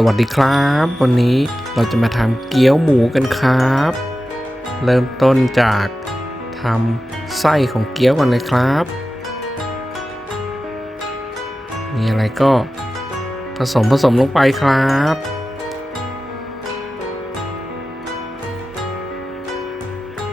สวัสดีครับ วันนี้เราจะมาทำเกี๊ยวหมูกันครับ เริ่มต้นจากทำไส้ของเกี๊ยวกันเลยครับ มีอะไรก็ผสมผสมลงไปครับ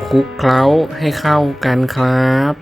คลุกเคล้าให้เข้ากันครับ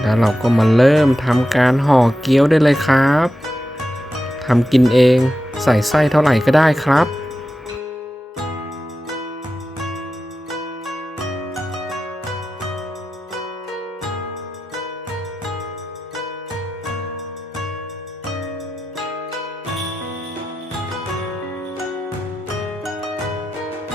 แล้วเราก็มาเริ่มทำการห่อเกี๊ยวได้เลยครับ ทำกินเอง ใส่ไส้เท่าไหร่ก็ได้ครับ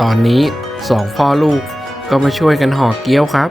ตอนนี้สองพ่อลูกก็มาช่วยกันห่อเกี๊ยวครับ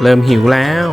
เริ่มหิวแล้ว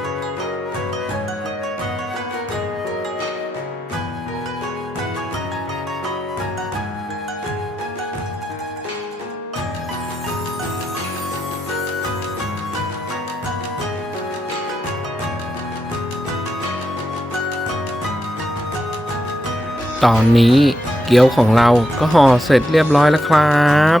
ตอนนี้เกี๊ยวของเราก็ห่อเสร็จเรียบร้อยแล้วครับ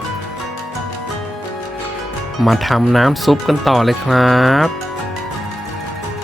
มาทำน้ำซุปกันต่อเลยครับ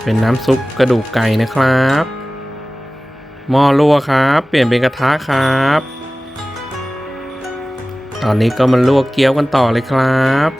เป็นน้ำซุปกระดูกไก่นะครับหม้อลวกครับ เปลี่ยนเป็นกระทะครับ ตอนนี้ก็มาลวกเกี๊ยวกันต่อเลยครับ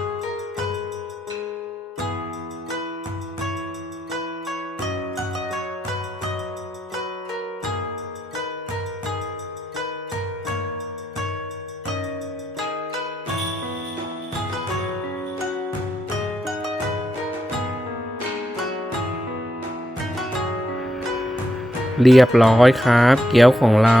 เรียบร้อยครับ เกี๊ยวของเรา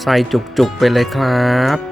ใส่จุกๆไปเลยครับ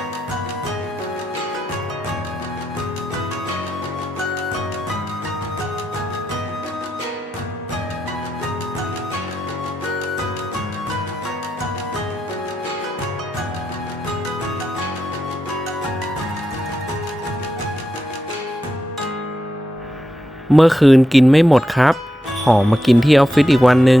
เมื่อคืนกินไม่หมดครับ หอมากินที่ออฟฟิศอีกวันหนึ่ง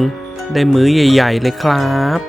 ได้มื้อใหญ่ ๆ เลยครับ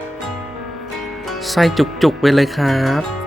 ใส่จุก ๆ ไปเลยครับ